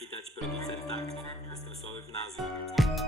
widać producent takt, bezstresowy w nazwie.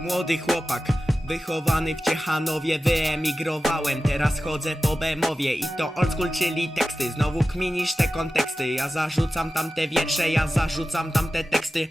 Młody chłopak, wychowany w Ciechanowie Wyemigrowałem, teraz chodzę po Bemowie I to old school, czyli teksty. Znowu kminisz te konteksty. Ja zarzucam tamte wiersze, ja zarzucam tamte teksty.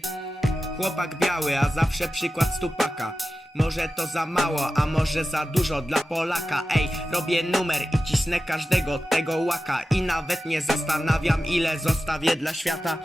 Chłopak biały, a zawsze przykład stupaka. Może to za mało, a może za dużo dla Polaka. Ej, robię numer i cisnę każdego tego łaka. I nawet nie zastanawiam ile zostawię dla świata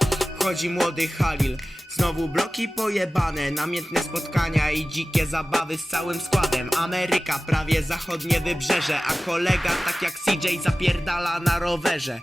Chodzi młody Halil. Znowu bloki pojebane, namiętne spotkania i dzikie zabawy z całym składem. Ameryka, prawie zachodnie wybrzeże A kolega tak jak CJ zapierdala na rowerze.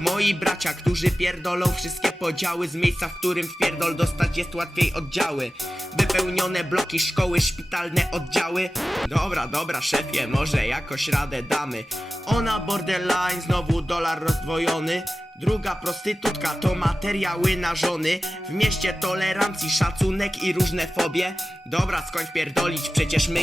Moi bracia, którzy pierdolą wszystkie podziały Z miejsca, w którym w pierdol dostać jest łatwiej oddziały. Wypełnione bloki, szkoły, szpitalne oddziały. Dobra, dobra szefie, może jakoś radę damy. Ona borderline, znowu dolar rozdwojony Druga prostytutka to materiały na żony. W mieście tolerancji, szacunek i różne fobie. Dobra, skończ pierdolić, przecież my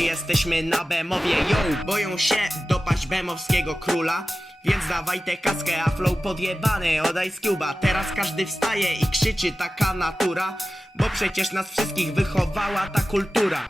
jesteśmy na Bemowie. Yo, boją się dopaść bemowskiego króla. Więc dawaj tę kaskę, a flow podjebany od Ice Cube'a Teraz każdy wstaje i krzyczy taka natura. Bo przecież nas wszystkich wychowała ta kultura.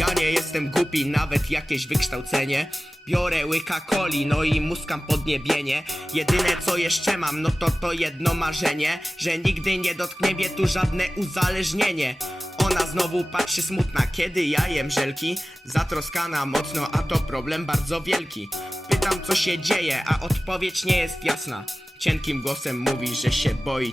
Ja nie jestem głupi, nawet jakieś wykształcenie Biorę łyka coli, no i muskam podniebienie. Jedyne co jeszcze mam, no to to jedno marzenie Że nigdy nie dotknie mnie tu żadne uzależnienie. Ona znowu patrzy smutna, kiedy ja jem żelki. Zatroskana mocno, a to problem bardzo wielki. Pytam co się dzieje, a odpowiedź nie jest jasna. Cienkim głosem mówi, że się boi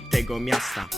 tego miasta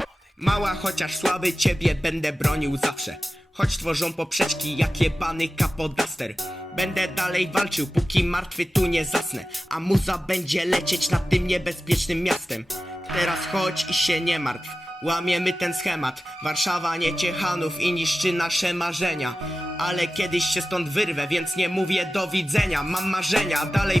Mała, chociaż słaby, ciebie będę bronił zawsze. Choć tworzą poprzeczki jak jebany kapodaster Będę dalej walczył, póki martwy tu nie zasnę. A muza będzie lecieć nad tym niebezpiecznym miastem. Teraz chodź i się nie martw. Łamiemy ten schemat. Warszawa nie Ciechanów i niszczy nasze marzenia. Ale kiedyś się stąd wyrwę, więc nie mówię do widzenia. Mam marzenia, dalej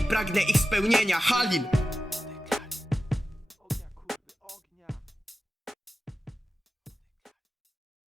pragnę ich spełnienia. Halil!